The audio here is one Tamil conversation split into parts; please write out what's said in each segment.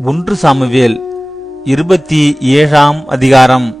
ஒன்று சாமுவேல் இருபத்தி ஏழாம் அதிகாரம்.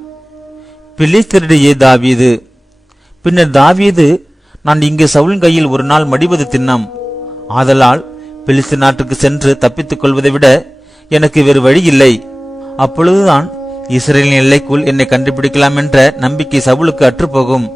பிலிஸ்தரிடையே தாவீது. பின்னர் தாவீது நான் இங்கே சவுலின் கையில் ஒரு நாள் மடிவது திண்ணம். ஆதலால் பிலிஸ்து நாட்டுக்கு சென்று தப்பித்துக் கொள்வதை விட எனக்கு வேறு வழி இல்லை. அப்பொழுதுதான் இஸ்ரேலின் எல்லைக்குள் என்னை கண்டுபிடிக்கலாம் என்ற நம்பிக்கை சவுலுக்கு அற்றுப்போகும்.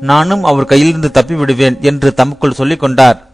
நானும் அவர் கையிலிருந்து தப்பிவிடுவேன் என்று தமக்குள் சொல்லிக் கொண்டார்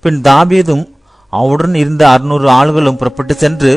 பின் தாவீதும் அவருடன் இருந்த அறுநூறு ஆள்களும் புறப்பட்டு சென்று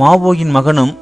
மாவோயின் மகனும்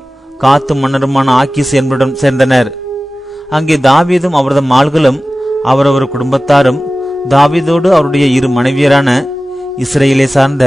காத்து மன்னருமான ஆக்கிஸ் என்பதுடன் சேர்ந்தனர். அங்கே தாவீதும் அவரது ஆள்களும் அவரவர் குடும்பத்தாரும் தாவீதோடு அவருடைய இரு மனைவியரான இஸ்ரேலை சார்ந்த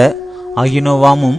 அகினோவாமும்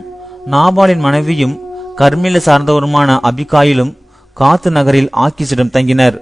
நாபாலின் மனைவியும் கர்மில சார்ந்தவருமான அபிகாயிலும் காத்து நகரில் ஆக்கிஸிடம் தங்கினர்.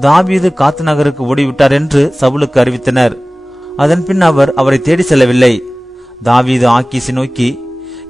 தாவீது காத்து நகருக்கு ஓடிவிட்டார் என்று சவுலுக்கு அறிவித்தனர். அதன் பின் அவர் அவரை தேடி செல்லவில்லை. தாவீது ஆக்கீஸை நோக்கி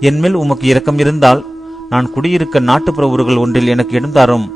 என்மேல் உமக்கு இரக்கம் இருந்தால் நான் குடியிருக்க நாட்டுப்புற ஊர்கள் ஒன்றில் எனக்கு இடம் தாரும்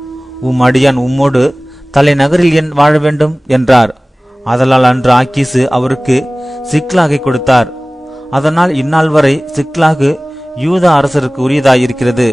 உம் அடியான் உம்மோடு தலைநகரில் என் வாழ வேண்டும் என்றார். அதலால் அன்று ஆக்கீசு அவருக்கு சிக்லாகை கொடுத்தார். அதனால் இந்நாள் வரை சிக்லாகு யூதா அரசருக்கு உரியதாயிருக்கிறது.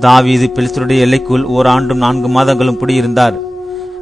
தாவீது பெலிஸ்தருடைய எல்லைக்குள் ஓர் ஆண்டும் நான்கு மாதங்களும் குடியிருந்தார்.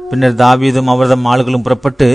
பின்னர் தாவீதும் அவரது ஆளுகளும் புறப்பட்டு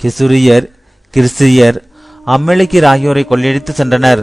கெசுரியர் கிறிஸ்தியர் அம்மெளிக்கர் ஆகியோரை கொள்ளையடித்து சென்றனர்.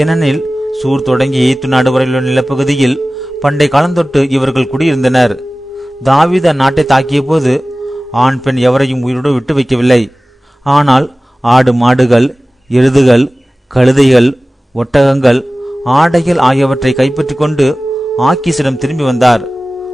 ஏனெனில் சூர் தொடங்கி ஈத்து நாடு வரையிலுள்ள நிலப்பகுதியில் பண்டை காலந்தொட்டு இவர்கள் குடியிருந்தனர். தாவித அந்நாட்டை தாக்கிய போது ஆண் பெண் எவரையும் உயிரோடு விட்டு வைக்கவில்லை. ஆனால் ஆடு மாடுகள் எருதுகள் கழுதைகள் ஒட்டகங்கள் ஆடைகள் ஆகியவற்றை கைப்பற்றி கொண்டு ஆக்கீஸிடம் திரும்பி வந்தார்.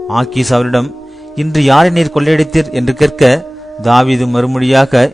ஆக்கீஸ் அவரிடம் இன்று யாரை நீர் கொள்ளையடித்தீர்? என்று கேட்க தாவீது மறுமொழியாக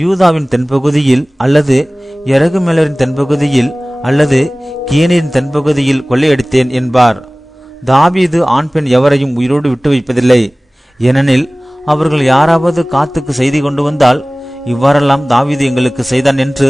யூதாவின் தென்பகுதியில் அல்லது இறகு மேலரின் தென்பகுதியில் அல்லது கீனின் தென்பகுதியில் கொள்ளையடித்தேன் என்பார். தாவீது ஆண் பெண் எவரையும் உயிரோடு விட்டு வைப்பதில்லை. ஏனெனில் அவர்கள் யாராவது காத்துக்கு செய்தி கொண்டு வந்தால் இவ்வாறெல்லாம் தாவீது எங்களுக்கு செய்தான் என்று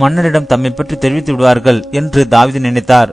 மன்னரிடம் தம்மை பற்றி தெரிவித்து விடுவார்கள் என்று தாவீது நினைத்தார்.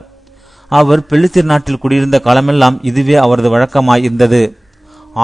அவர் பெலிஸ்தீர் நாட்டில் குடியிருந்த காலமெல்லாம் இதுவே அவரது வழக்கமாய் இருந்தது.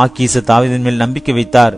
ஆக்கீசு தாவீதின் மேல் நம்பிக்கை வைத்தார்.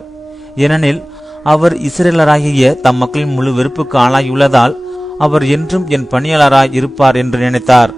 ஏனெனில் அவர் இஸ்ரேலராகிய தம் மக்களின் முழு வெறுப்புக்கு ஆளாகியுள்ளதால் அவர் என்றும் என் பணியாளராய் இருப்பார் என்று நினைத்தார்.